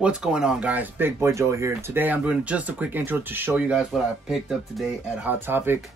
What's going on guys? Big Boy Joe here. Today I'm doing just a quick intro to show you guys what I picked up today at Hot Topic.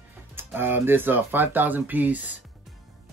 Um, this uh, 5,000 piece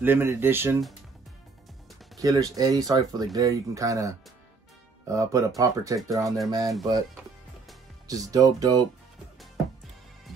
limited edition Killer's Eddie. Sorry for the glare. You can kind of uh, put a pop protector on there, man. But just dope, dope,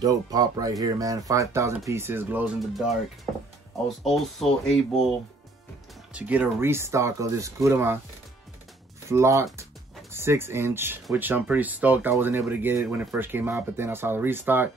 dope pop right here, man. 5,000 pieces, glows in the dark. I was also able to get a restock of this Kurama flocked six inch, which I'm pretty stoked. I wasn't able to get it when it first came out, but then I saw the restock,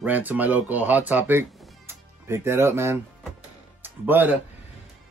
ran to my local Hot Topic, picked that up, man. But uh,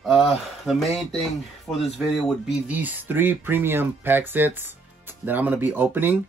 uh, the main thing for this video would be these three premium pack sets that I'm to be opening.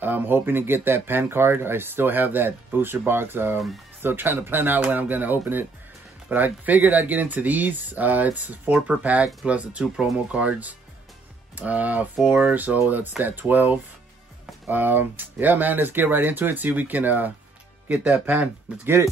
I'm hoping to get that Pan card. I still have that booster box. Um, still trying to plan out when I'm to open it. But I figured I'd get into these. Uh, it's four per pack plus the two promo cards. Uh, four, so that's that 12. Um, yeah, man, let's get right into it. See if we can uh, get that Pan. Let's get it.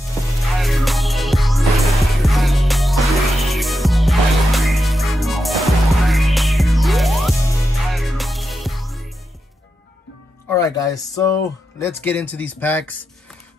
All right, guys, so let's get into these packs.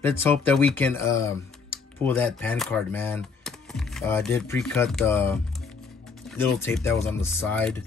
Let's hope that we can um, pull that pan card, man. Uh, I did pre-cut the little tape that was on the side.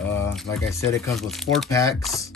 Uh, like I said, it comes with four packs.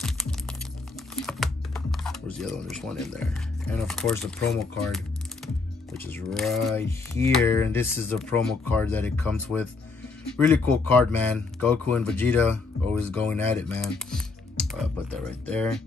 Where's the other one? There's one in there. And of course, the promo card, which is right here. And this is the promo card that it comes with. Really cool card, man. Goku and Vegeta always going at it, man. Uh, put that right there.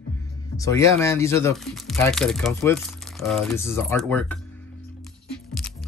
So yeah, man, these are the packs that it comes with. Uh, this is the artwork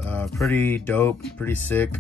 uh, pretty dope, pretty sick.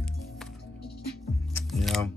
You know,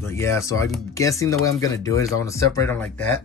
but yeah, so I'm guessing the way I'm gonna do it is I want to separate them like that,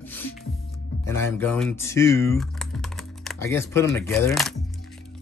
and I'm going to, I guess, put them together.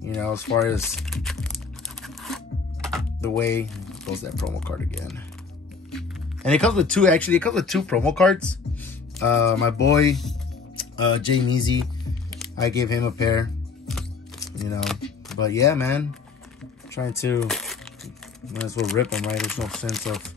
You know, as far as the way goes that promo card again. And it comes with two, actually, it comes with two promo cards. Uh, my boy, uh, Jay Meezy, I gave him a pair, you know. But yeah, man, trying to might as well rip them, right? There's no sense of...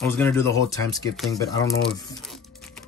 I was going to do the whole time skip thing, but I don't know if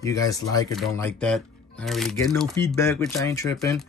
you guys like or don't like that. I don't really get no feedback, which I ain't tripping.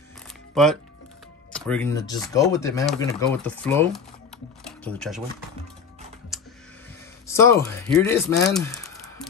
But we're going to just go with it, man. We're going to go with the flow. Throw the trash away. So, here it is, man.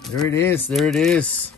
There it is. There it is.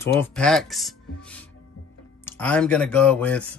12 packs. I'm going to go with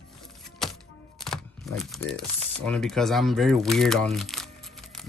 like this only because i'm very weird on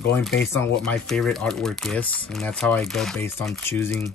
going based on what my favorite artwork is and that's how i go based on choosing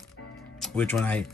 which one i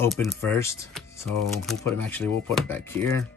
open first. So we'll put them actually we'll put it back here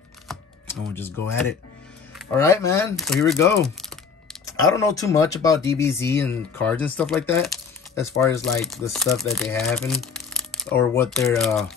and we'll just go at it. All right man so here we go. I don't know too much about dbz and cards and stuff like that as far as like the stuff that they have and or what their uh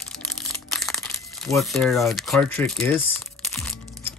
what their uh, card trick is.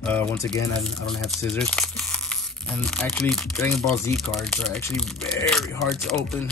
Uh, once again, I, I don't have scissors. And actually, Dragon Ball Z cards are actually very hard to open.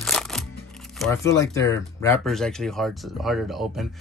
Or I feel like their wrappers actually hard to, harder to open.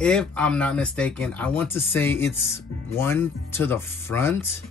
If I'm not mistaken, I want to say it's one to the front.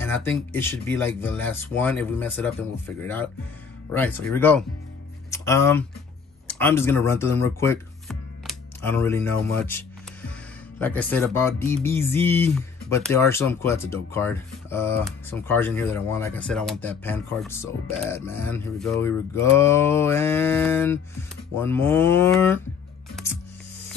And I think it should be like the last one. If we mess it up, then we'll figure it out. All right, so here we go. Um, I'm just going to run through them real quick. I don't really know much. Like I said about DBZ, but there are some cool. That's a dope card. Uh, some cards in here that I want. Like I said, I want that Pan card so bad, man. Here we go. Here we go. And one more.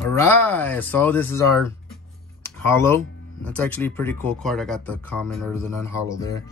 All right. So this is our hollow. That's actually a pretty cool card. I got the common or the non-hollow there.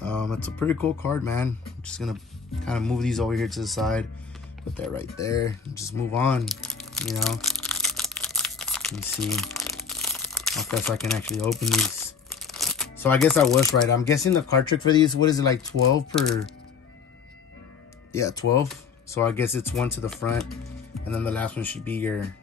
Um, it's a pretty cool card, man. I'm just gonna kind of move these over here to the side. Put that right there. just move on. You know. Let me see how guess I can actually open these. So I guess I was right. I'm guessing the card trick for these, what is it, like 12 per... Yeah, 12. So I guess it's one to the front. And then the last one should be your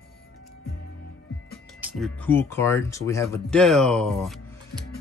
your cool card. So we have Adele.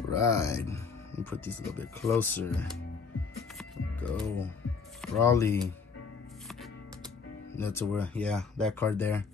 Right. Let me put these a little bit closer. Go. Raleigh. That's a yeah, that card there.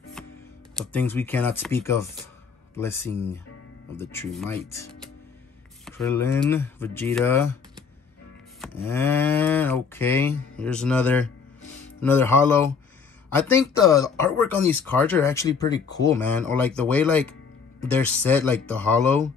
Of things we cannot speak of. Blessing of the True Might. Krillin, Vegeta, and okay, here's another another hollow. I think the artwork on these cards are actually pretty cool, man. Or like the way like they're set, like the hollow.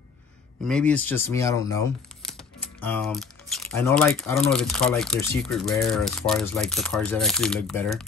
Maybe it's just me, I don't know. Um, I know like, I don't know if it's called like their secret rare as far as like the cards that actually look better.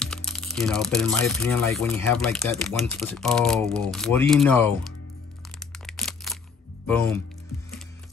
You know, but in my opinion, like when you have like that one specific, oh, well, what do you know? Boom.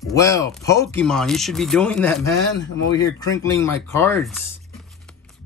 Well, Pokemon, you should be doing that, man. I'm over here crinkling my cards.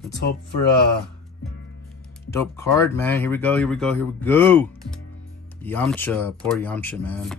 Let's hope for a dope card, man. Here we go, here we go, here we go. Yamcha, poor Yamcha, man.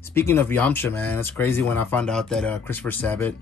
Speaking of Yamcha, man, it's crazy when I found out that uh, Christopher Sabat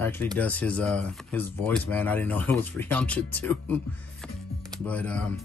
actually does his uh, his voice, man. I didn't know it was for Yamcha too. but um,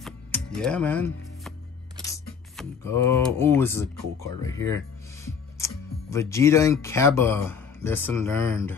yeah, man. Go. Oh, this is a cool card right here. Vegeta and Cabba. Lesson learned.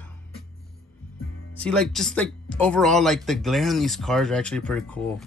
See, like, just like overall, like the glare on these cards are actually pretty cool.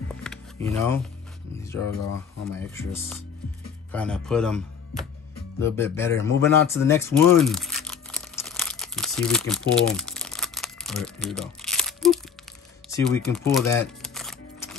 You know, these are all, uh, all my extras. Kind of put them a little bit better. Moving on to the next one. Let's see if we can pull. Right, here we go. See if we can pull that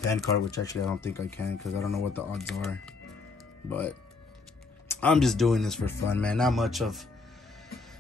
Pan card, which actually I don't think I can because I don't know what the odds are. But I'm just doing this for fun, man. Not much of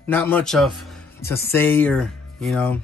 not much of to say or, you know,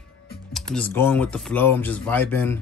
I'm just going with the flow. I'm just vibing,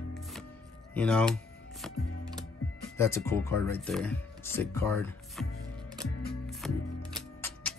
you know. That's a cool card right there. Sick card.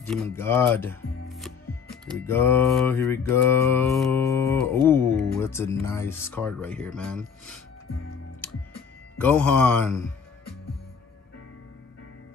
Demon God. Here we go. Here we go. Oh, that's a nice card right here, man. Gohan.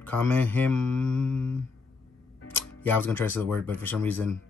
Comment him. Yeah, I was gonna try to say the word, but for some reason,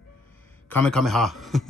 Kamehameha.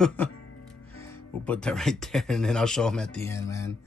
we'll put that right there, and then I'll show them at the end, man.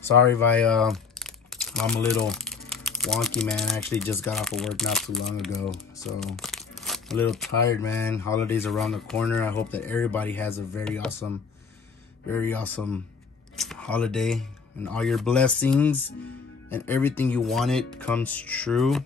Sorry if I, uh, I'm a little wonky, man. I actually just got off of work not too long ago, so a little tired, man. Holidays around the corner. I hope that everybody has a very awesome, very awesome holiday, and all your blessings and everything you wanted comes true.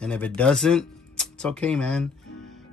And if it doesn't, it's okay, man.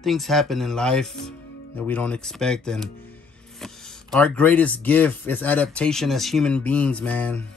Things happen in life that we don't expect. And our greatest gift is adaptation as human beings, man.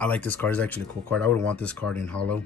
I like this card. It's actually a cool card. I would want this card in hollow.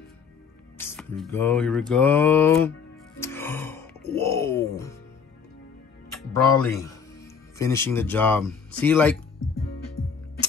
Here we go. Here we go. Whoa. Broly. Finishing the job. See, like,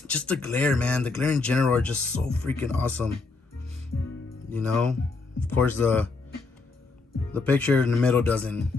just the glare, man. The glare in general are just so freaking awesome. You know? Of course, the the picture in the middle doesn't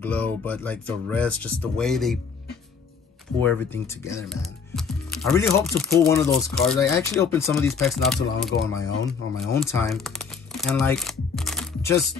glow, but like the rest, just the way they pull everything together, man. I really hope to pull one of those cards. I actually opened some of these packs not too long ago on my own, on my own time. And like, just,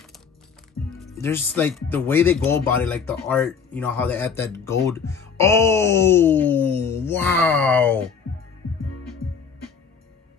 there's like the way they go about it, like the art, you know, how they add that gold. Oh, wow.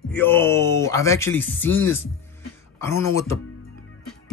Yo, I've actually seen this. I don't know what the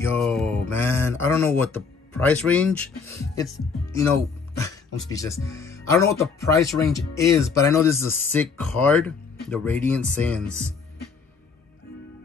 yo, man, I don't know what the price range. It's, you know, I'm speechless. I don't know what the price range is, but I know this is a sick card. The Radiant Sands.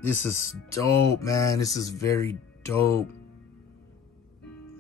This is dope, man. This is very dope.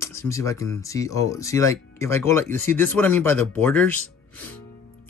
Let me see if I can see. Oh, see, like, if I go like, you see, this is what I mean by the borders.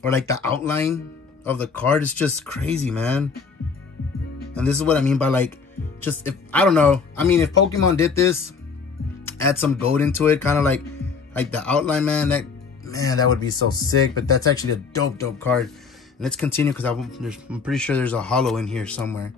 Or like the outline of the card. It's just crazy, man. And this is what I mean by like, just if I don't know. I mean, if Pokemon did this, add some gold into it, kind of like like the outline, man. That man, that would be so sick. But that's actually a dope, dope card. Let's continue because I'm, I'm pretty sure there's a hollow in here somewhere.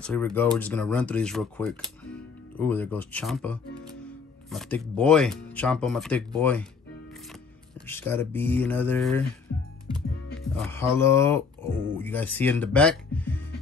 So here we go. We're just gonna run through these real quick. Ooh, there goes Champa, my thick boy. Champa, my thick boy. There's gotta be another a hollow. Oh, you guys see it in the back?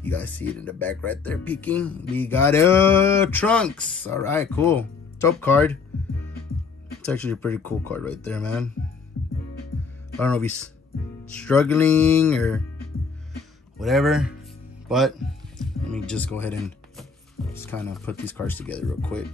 You guys see it in the back right there peeking. We got uh trunks. All right, cool. Top card. It's actually a pretty cool card right there, man. I don't know if he's struggling or whatever, but let me just go ahead and just kind of put these cards together real quick.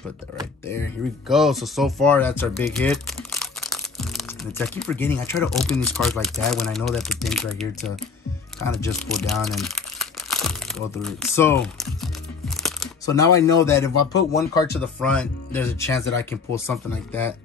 Put that right there. Here we go. So, so far, that's our big hit. It's, I keep forgetting. I try to open these cards like that when I know that the thing's right here to kind of just pull down and go through it. So, so now I know that if I put one card to the front, there's a chance that I can pull something like that.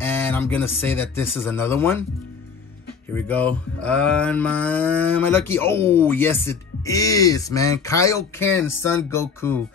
And I'm going to say that this is another one. Here we go. Uh, my, my lucky. Oh, yes, it is, man. Kyle Kaioken Son Goku.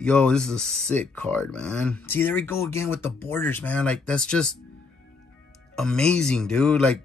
Yo, this is a sick card, man. See, there we go again with the borders, man. Like, that's just amazing, dude. Like,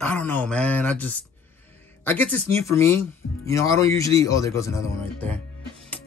I don't know, man. I just, I guess it's new for me. You know, I don't usually, oh, there goes another one right there.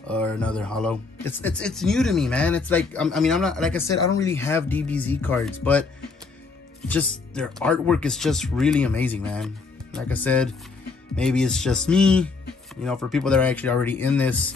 Or another hollow. It's, it's, it's new to me, man. It's like, I mean, I'm not, like I said, I don't really have DBZ cards, but just their artwork is just really amazing, man. Like I said, maybe it's just me. You know, for people that are actually already in this,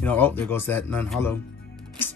you know, oh, there goes that non-hollow.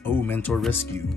Oh, Mentor Rescue.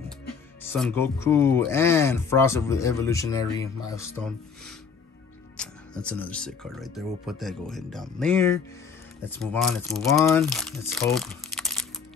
Son Goku and Frost Evolutionary Milestone. That's another sick card right there. We'll put that go ahead and down there. Let's move on. Let's move on. Let's hope.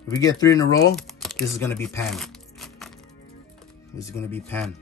If we get three in a row, this is going to be Pan. This is going to be Pan.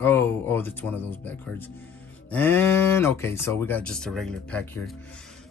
Oh, oh, that's one of those bad cards. And okay, so we got just a regular pack here.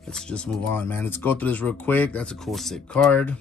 Let's just move on, man. Let's go through this real quick. That's a cool sick card.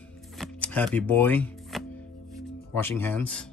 Happy boy. Washing hands.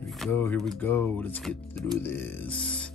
Here we go, here we go. Let's get through this.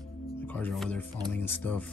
Cards are over there falling and stuff.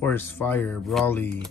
Forest Fire, Broly,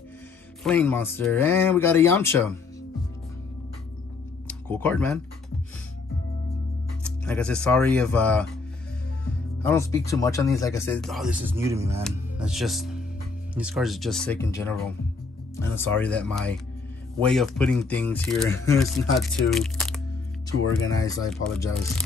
Plane Monster, and we got a Yamcha. Cool card, man like I said, sorry if uh, I don't speak too much on these. Like I said, oh, this is new to me, man. That's just, these cards are just sick in general. And I'm sorry that my way of putting things here is not too, too organized. I apologize.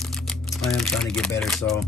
I am trying to get better, so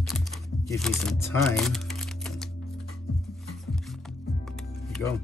give me some time. Go.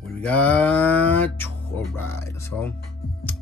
What do we got? All right, so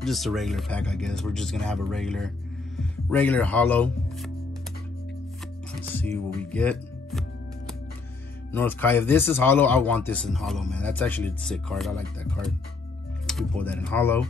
just a regular pack, I guess. We're just gonna have a regular regular hollow. Let's see what we get. North Kai. If this is hollow, I want this in hollow, man. That's actually a sick card. I like that card. We pull that in hollow.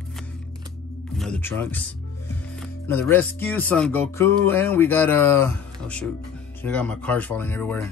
Another Trunks. Another Rescue, Son Goku. And we got a... Uh, oh, shoot. I got my cards falling everywhere.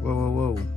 Whoa, whoa, whoa.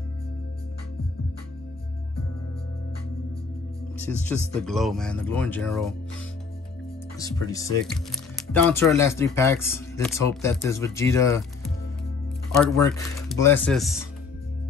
It's just the glow, man. The glow in general is pretty sick down to our last three packs. Let's hope that this Vegeta artwork blesses,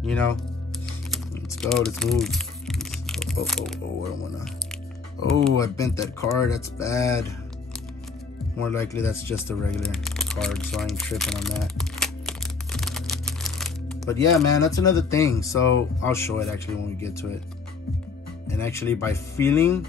you know. Let's go, let's move. Oh, oh, oh, oh, I don't wanna. Oh, I bent that card, that's bad. More likely that's just a regular card, so I ain't tripping on that. But yeah, man, that's another thing. So I'll show it actually when we get to it. And actually by feeling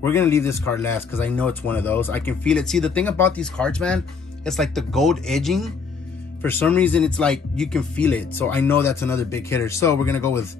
we're gonna leave this card last because I know it's one of those. I can feel it. See, the thing about these cards, man, it's like the gold edging. For some reason, it's like you can feel it. So I know that's another big hitter. So we're gonna go with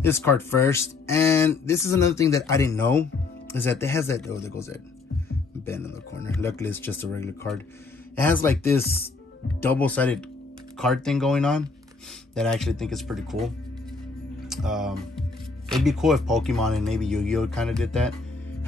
this card first. And this is another thing that I didn't know is that it has that. Oh, there goes that bend in the corner. Luckily, it's just a regular card. It has like this double-sided card thing going on that I actually think is pretty cool. Um, it'd be cool if Pokemon and maybe Yu-Gi-Oh kind of did that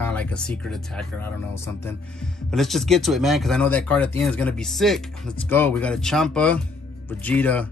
kind of like a secret attacker. I don't know, something. But let's just get to it, man, because I know that card at the end is going to be sick. Let's go. We got a Champa, Vegeta,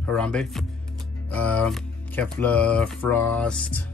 Harambe, um, Kefla, Frost.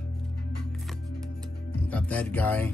Got that guy.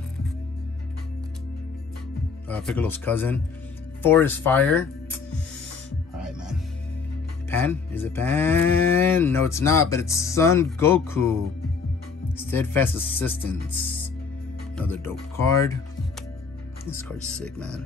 Uh, Piccolo's cousin. Forest Fire. Pan? Is it Pan? No, it's not, but it's Son Goku. Steadfast Assistance. Another dope card. This card's sick, man.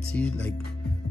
See, like,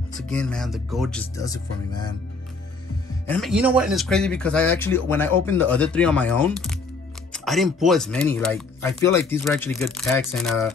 once again, man, the gold just does it for me, man. And you know what? And it's crazy because I actually, when I opened the other three on my own, I didn't pull as many. Like, I feel like these were actually good packs. And uh,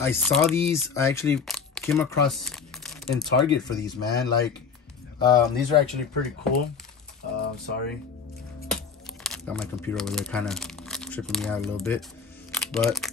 I saw these. I actually came across in Target for these, man. Like, um, these are actually pretty cool. Uh, sorry. Got my computer over there kind of tripping me out a little bit. But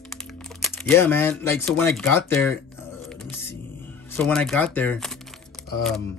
yeah, man, like so when I got there, uh, let me see. So when I got there, um,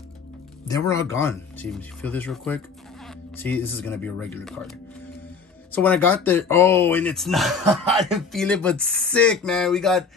they were all gone. See, you feel this real quick? See, this is gonna be a regular card. So when I got there, oh, and it's not, I didn't feel it, but sick, man. We got,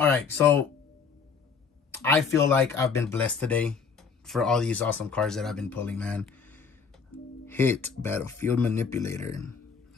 all right, so I feel like I've been blessed today for all these awesome cards that I've been pulling, man. Hit Battlefield Manipulator.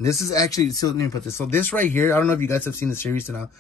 This is actually, so let me put this. So this right here, I don't know if you guys have seen the series and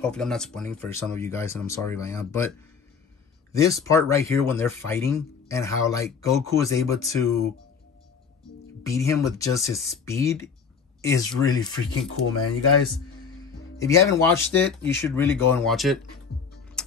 hopefully I'm not spoiling for some of you guys and I'm sorry if I am, but this part right here when they're fighting and how like Goku is able to beat him with just his speed is really freaking cool, man. You guys, if you haven't watched it, you should really go and watch it.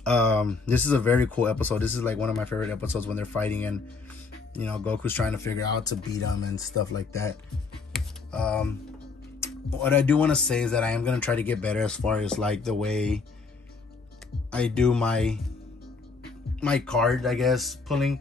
Um, this is a very cool episode. This is like one of my favorite episodes when they're fighting and you know Goku's trying to figure out to beat him and stuff like that. Um, what I do want to say is that I am gonna try to get better as far as like the way I do my my card, I guess, pulling.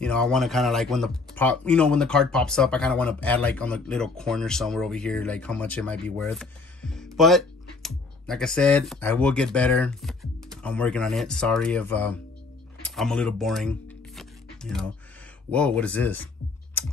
You know, I want to kind of like when the pop, you know, when the card pops up, I kind of want to add like on the little corner somewhere over here, like how much it might be worth. But like I said, I will get better. I'm working on it. Sorry if uh, I'm a little boring. You know, whoa, what is this?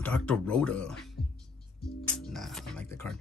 Dr. Rhoda. Nah, I don't like that card.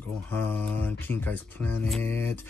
Gohan, King Kai's Planet.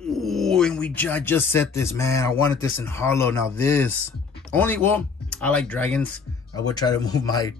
Ooh, and we I just set this, man. I wanted this in hollow. Now this, only, well, I like dragons. I would try to move my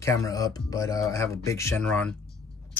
camera up, but uh, I have a big Shenron.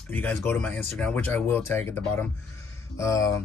If you guys go to my Instagram, which I will tag at the bottom, uh,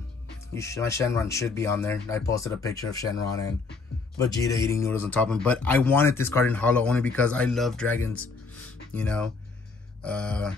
my Shenron should be on there. I posted a picture of Shenron and Vegeta eating noodles on top of him. But I wanted this card in hollow only because I love dragons, you know. Uh,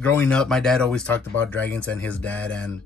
growing up, my dad always talked about dragons and his dad and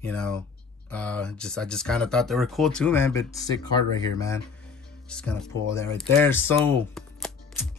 you know, uh, just I just kind of thought they were cool too, man. But sick card right here, man. Just gonna pull that right there. So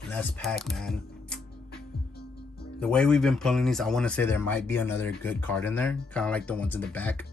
last pack, man. The way we've been pulling these, I want to say there might be another good card in there, kind of like the ones in the back.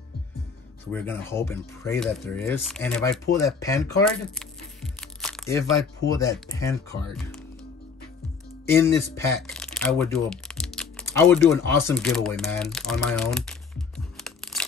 So we're gonna hope and pray that there is. And if I pull that Pan card, if I pull that Pan card in this pack, I would do a, I would do an awesome giveaway, man, on my own.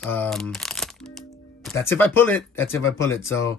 Um, that's if I pull it. That's if I pull it. So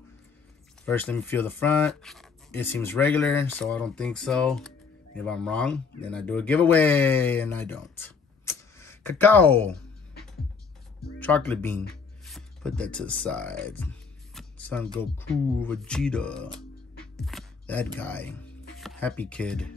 first, let me feel the front. It seems regular, so I don't think so. If I'm wrong, then I do a giveaway, and I don't. Cacao. Chocolate bean. Put that to the side. Son Goku, Vegeta. That guy. Happy kid.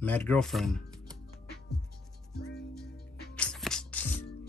Mad girlfriend.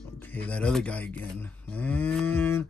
Okay, that other guy again. And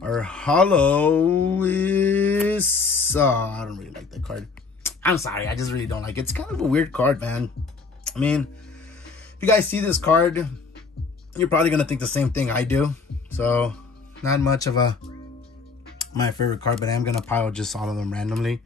our hollow is... Oh, I don't really. I'm sorry, I just really don't like it. It's kind of a weird card, man. I mean, if you guys see this card, you're probably going to think the same thing I do. So, not much of a my favorite card, but I am going to pile just all of them randomly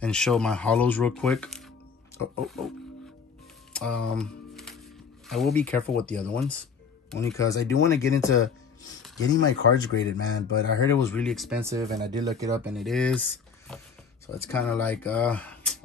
and show my hollows real quick. Oh, oh, oh. Um, I will be careful with the other ones. Only because I do want to get into getting my cards graded, man. But I heard it was really expensive, and I did look it up, and it is. So it's kind of like, uh,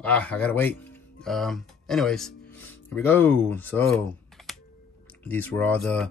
ah, I gotta wait. Um, anyways, here we go. So these were all the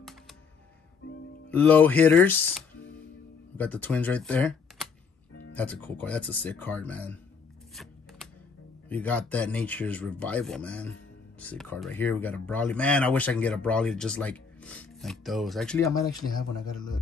low hitters. We Got the twins right there. That's a cool card. That's a sick card, man. We got that Nature's Revival, man. Sick card right here. We got a Broly. Man, I wish I can get a Broly just like like those. Actually, I might actually have one. I gotta look.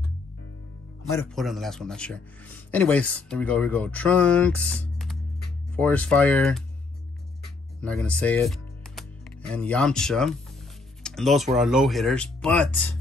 I might have put it on the last one, not sure. Anyways, there we go. Here we go. Trunks, Forest Fire. I'm not gonna say it. And Yamcha. And those were our low hitters. But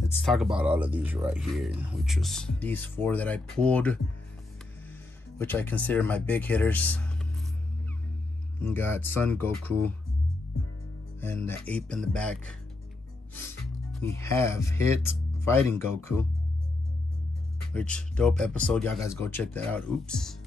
let's talk about all of these right here, which was these four that I pulled, which I consider my big hitters. Got Son Goku and the ape in the back we have hit Fighting Goku. Which dope episode. Y'all guys go check that out. Oops.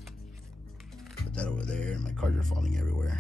Put that over there. And my cards are falling everywhere.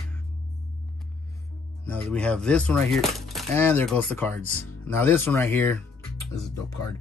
Now that we have this one right here. And there goes the cards. Now this one right here. This is a dope card.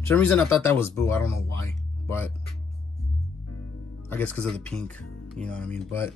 For some reason I thought that was Boo. I don't know why. But I guess because of the pink. You know what I mean? But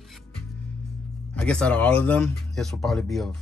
I guess out of all of them, this will probably be of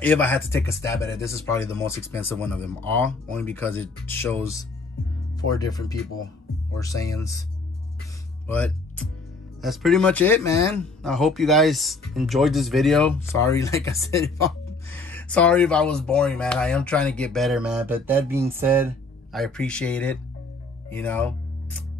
if I had to take a stab at it, this is probably the most expensive one of them all, only because it shows four different people or Saiyans. But that's pretty much it, man. I hope you guys enjoyed this video. Sorry, like I said, if I'm, sorry if I was boring, man. I am trying to get better, man. But that being said, I appreciate it. You know,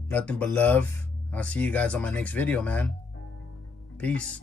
nothing but love. I'll see you guys on my next video, man. Peace.